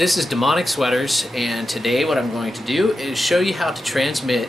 This is Demonic Sweaters, and today what I'm going to do is show you how to transmit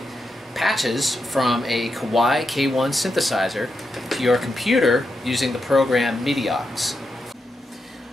patches from a Kawai K1 synthesizer to your computer using the program MIDI-OX.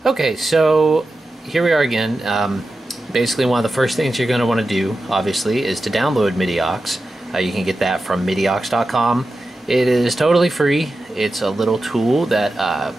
Okay, so here we are again. Um, basically, one of the first things you're going to want to do, obviously, is to download MIDI-OX. Uh, you can get that from MIDIOX.com. It is totally free. It's a little tool that uh,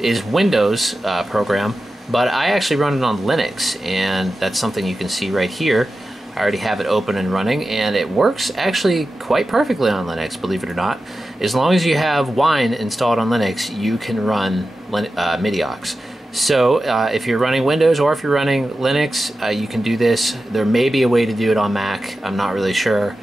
is Windows uh, program but I actually run it on Linux, and that's something you can see right here. I already have it open and running, and it works actually quite perfectly on Linux, believe it or not. As long as you have Wine installed on Linux, you can run uh, MIDI-OX. So uh, if you're running Windows or if you're running Linux, uh, you can do this. There may be a way to do it on Mac. I'm not really sure.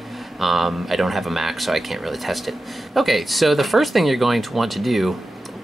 Um, I don't have a Mac, so I can't really test it. Okay, so the first thing you're going to want to do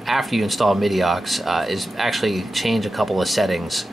after you install MIDI-OX uh, is actually change a couple of settings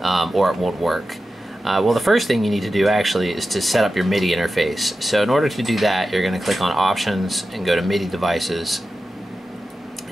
um, or it won't work. Uh, well, the first thing you need to do actually is to set up your MIDI interface. So in order to do that, you're going to click on Options and go to MIDI Devices.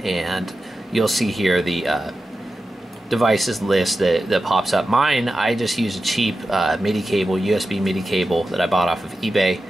And you'll see here the uh, devices list that, that pops up. Mine, I just use a cheap uh, MIDI cable, USB MIDI cable that I bought off of eBay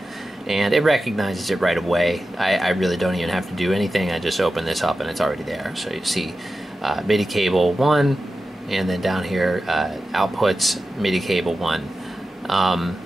and it recognizes it right away. I, I, really don't even have to do anything. I just open this up and it's already there. So you see uh, MIDI cable 1 and then down here uh, outputs MIDI cable 1. Um,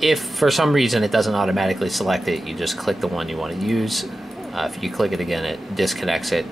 if for some reason it doesn't automatically select it, you just click the one you want to use. Uh, if you click it again, it disconnects it.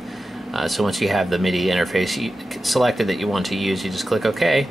Uh, so once you have the MIDI interface selected that you want to use, you just click OK.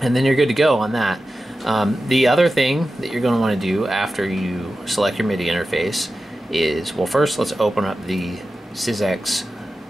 And then you're good to go on that. Um, the other thing that you're going to want to do after you select your MIDI interface is, well, first let's open up the Sysex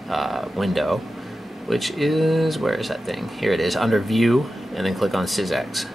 uh, window, which is, where is that thing? Here it is, under View, and then click on Sysex.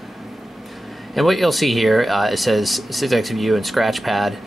And what you'll see here, uh, it says Sysex View and Scratchpad.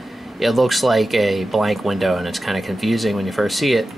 It looks like a blank window, and it's kind of confusing when you first see it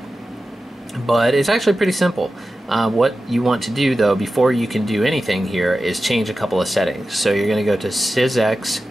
but it's actually pretty simple. Uh, what you want to do though before you can do anything here is change a couple of settings. So you're going to go to Sysex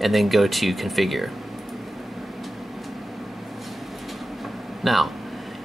and then go to configure. Now,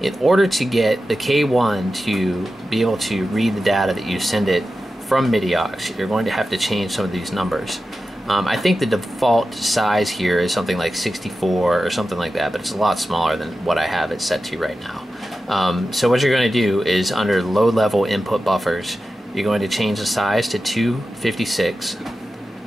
in order to get the K1 to be able to read the data that you send it from MIDI-OX, you're going to have to change some of these numbers. Um, I think the default size here is something like 64 or something like that, but it's a lot smaller than what I have it set to right now. Um, so what you're going to do is under low level input buffers, you're going to change the size to 256.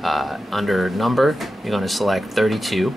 Uh, under number, you're going to select 32.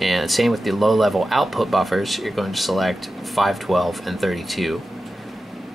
And same with the low level output buffers, you're going to select 512 and 32.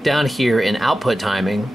Down here in output timing,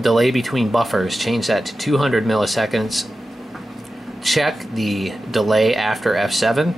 delay between buffers, change that to 200 milliseconds. Check the delay after F7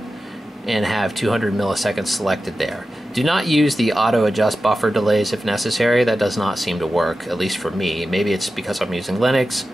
and have 200 milliseconds selected there. Do not use the auto adjust buffer delays if necessary. That does not seem to work, at least for me. Maybe it's because I'm using Linux.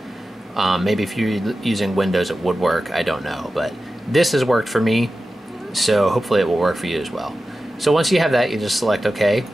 Um, maybe if you're using Windows it would work. I don't know. But this has worked for me, so hopefully it will work for you as well. So once you have that, you just select OK.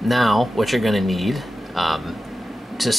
Now, what you're going to need um, to,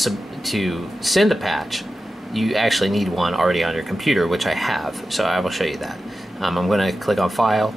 to send a patch, you actually need one already on your computer, which I have. So I will show you that. Um, I'm going to click on File,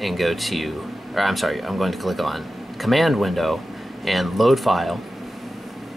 and go to, or I'm sorry, I'm going to click on command window and load file.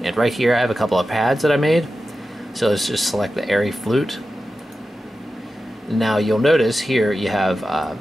And right here I have a couple of pads that I made. So let's just select the airy flute. Now you'll notice here you have uh,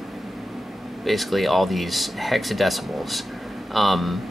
basically all these hexadecimals. Um,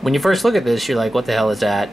when you first look at this, you're like, what the hell is that?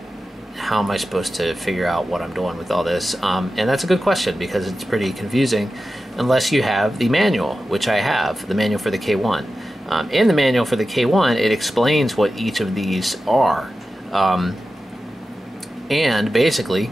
How am I supposed to figure out what I'm doing with all this? Um, and that's a good question because it's pretty confusing unless you have the manual, which I have, the manual for the K1. Um, in the manual for the K1, it explains what each of these are. Um, and basically,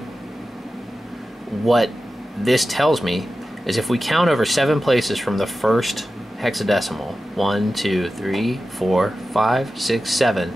what this tells me is if we count over seven places from the first hexadecimal one, two, three, four, five, six, seven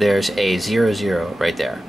there's a zero zero right there.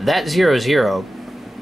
That zero zero,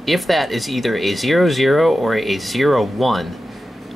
if that is either a zero zero or a zero one,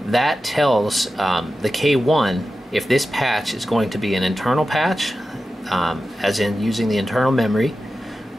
that tells um, the K1 if this patch is going to be an internal patch, um, as in using the internal memory,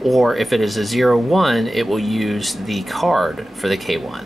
or if it is a 0, 01, it will use the card for the K1.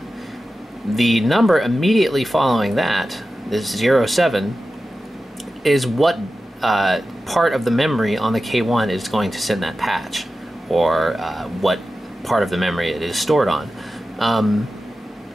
The number immediately following that, this 0, 07, is what uh, part of the memory on the K1 is going to send that patch. Or uh, what part of the memory it is stored on. Um,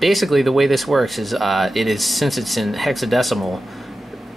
basically, the way this works is uh, it is since it's in hexadecimal.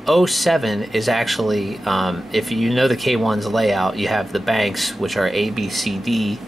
07 is actually, um, if you know the K1's layout, you have the banks, which are A, B, C, D,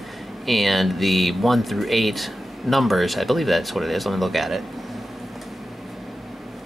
and the 1 through 8 numbers. I believe that's what it is. Let me look at it.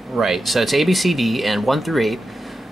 Right, so it's A, B, C, D, and 1 through 8.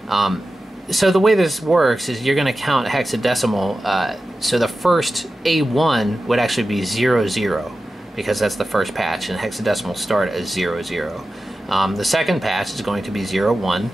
Um, so the way this works is you're going to count hexadecimal. Uh, so the first A1 would actually be 00, zero because that's the first patch, and hexadecimal start as 00. zero. Um, the second patch is going to be 01,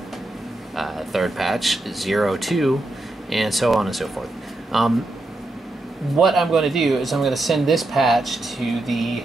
uh, third patch 02, and so on and so forth. Um, what I'm going to do is I'm going to send this patch to the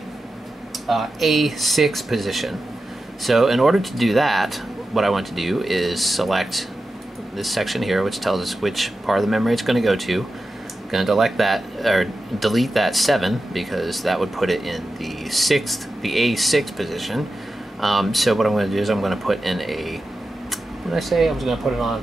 uh, A6 position. So in order to do that, what I want to do is select this section here, which tells us which part of the memory it's going to go to. I'm going to delete that or delete that seven because that would put it in the sixth, the A6 position. Um, so what I'm going to do is I'm going to put in a. What did I say? I was going to put it on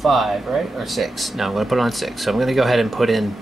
five, right, or six? No, I'm going to put it on six. So I'm going to go ahead and put in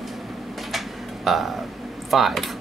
uh, five,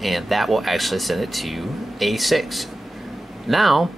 and that will actually send it to A6. Now,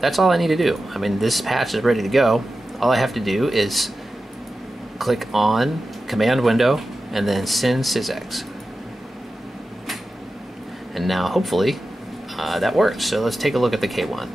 that's all I need to do. I mean, this patch is ready to go. All I have to do is click on command window and then send sysex. And now, hopefully, uh, that works. So let's take a look at the K1.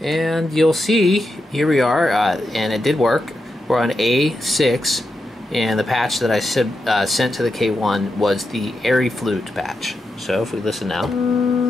And you'll see, here we are, uh, and it did work. We're on A6, and the patch that I said, uh, sent to the K1 was the Airy Flute patch. So if we listen now.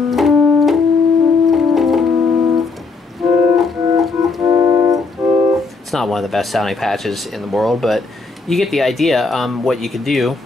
Not one of the best sounding patches in the world, but you get the idea. Um, what you can do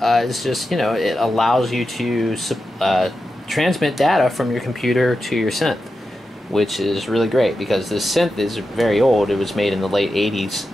uh, is just, you know, it allows you to uh, transmit data from your computer to your synth, which is really great because this synth is very old. It was made in the late 80s,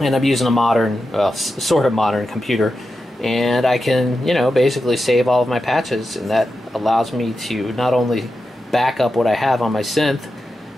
and I'm using a modern, well, sort of modern computer, and I can, you know, basically save all of my patches, and that allows me to not only back up what I have on my synth,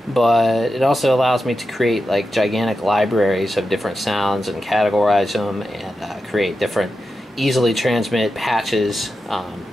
but it also allows me to create like gigantic libraries of different sounds and categorize them and uh, create different easily transmit patches um,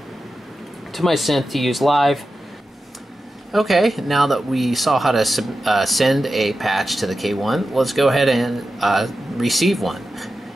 to my synth to use live. Okay, now that we saw how to uh, send a patch to the K1, let's go ahead and uh, receive one.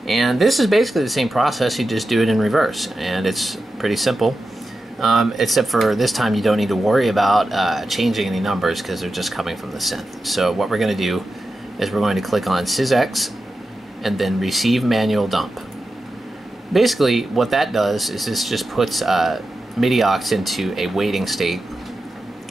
And this is basically the same process, you just do it in reverse, and it's pretty simple. Um, except for this time you don't need to worry about uh, changing any numbers because they're just coming from the synth. So what we're going to do is we're going to click on sysex and then receive manual dump. Basically what that does is this just puts uh, MIDI-OX into a waiting state,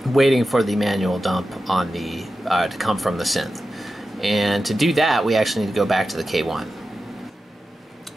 waiting for the manual dump on the uh, to come from the synth. And to do that, we actually need to go back to the K1.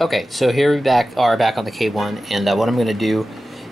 Okay, so here we back are back on the K1, and uh, what I'm going to do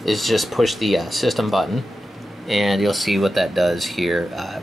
is just push the uh, system button, and you'll see what that does here. Uh,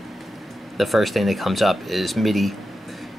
the first thing that comes up is MIDI,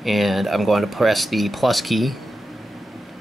and I'm going to press the plus key.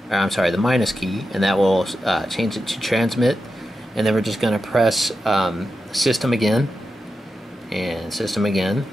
or I'm sorry, the minus key, and that will uh, change it to transmit and then we're just going to press um, system again and system again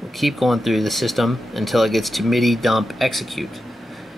we'll keep going through the system until it gets to MIDI dump execute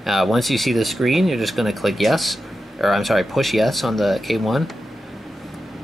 uh, once you see the screen you're just going to click yes or I'm sorry push yes on the K1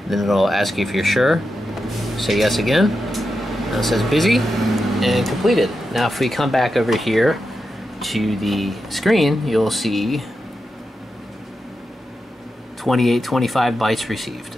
then it'll ask you if you're sure say yes again now it says busy and completed now if we come back over here to the screen, you'll see 2825 bytes received.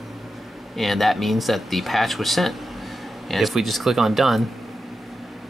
And that means that the patch was sent. And if we just click on done,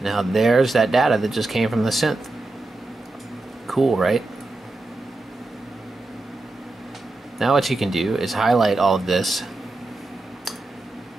now there's that data that just came from the synth. Cool, right? Now what you can do is highlight all of this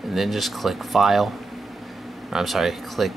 and then just click file. I'm sorry, click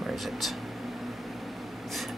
where is it?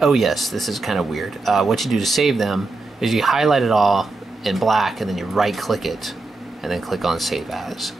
Oh yes, this is kind of weird. Uh, what you do to save them is you highlight it all in black and then you right click it and then click on save as.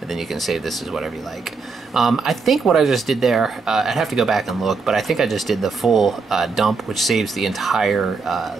And then you can save this as whatever you like. Um, I think what I just did there, uh, I'd have to go back and look, but I think I just did the full uh, dump, which saves the entire, uh,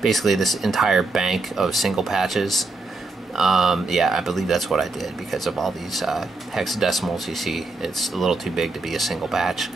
basically this entire bank of single patches. Um, yeah, I believe that's what I did because of all these uh, hexadecimals you see. It's a little too big to be a single patch.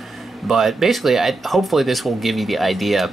But basically, I, hopefully this will give you the idea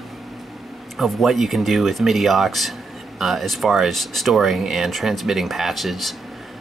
of what you can do with MIDI-OX uh, as far as storing and transmitting patches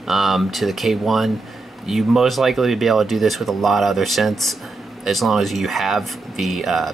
um, to the K1. You most likely to be able to do this with a lot of other synths as long as you have the uh,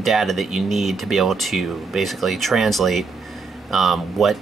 data that you need to be able to basically translate um, what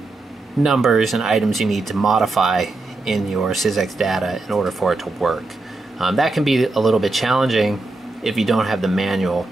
numbers and items you need to modify in your Sysex data in order for it to work. Um, that can be a little bit challenging if you don't have the manual.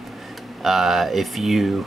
Uh, if you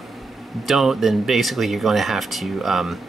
don't, then basically you're going to have to um,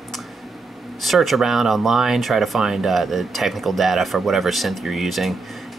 search around online, try to find uh, the technical data for whatever synth you're using.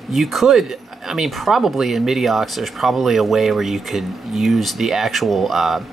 You could, I mean, probably in MIDI-OX, there's probably a way where you could use the actual uh,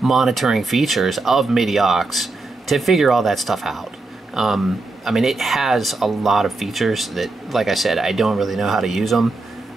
monitoring features of MIDI-OX to figure all that stuff out. Um, I mean, it has a lot of features that, like I said, I don't really know how to use them,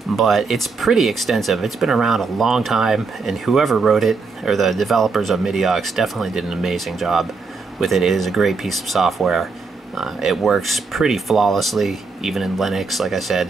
but it's pretty extensive. It's been around a long time, and whoever wrote it, or the developers of MIDI-OX, definitely did an amazing job with it. It is a great piece of software. Uh, it works pretty flawlessly, even in Linux, like I said.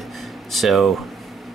So,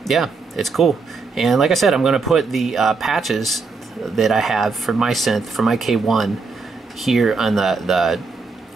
yeah, it's cool. And like I said, I'm going to put the uh, patches that I have for my synth, for my K1, here on the, the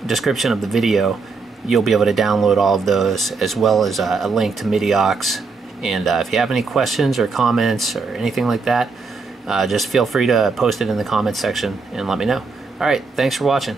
description of the video. You'll be able to download all of those, as well as uh, a link to MIDI-OX. And uh, if you have any questions or comments or anything like that, uh, just feel free to post it in the comments section and let me know. All right, thanks for watching.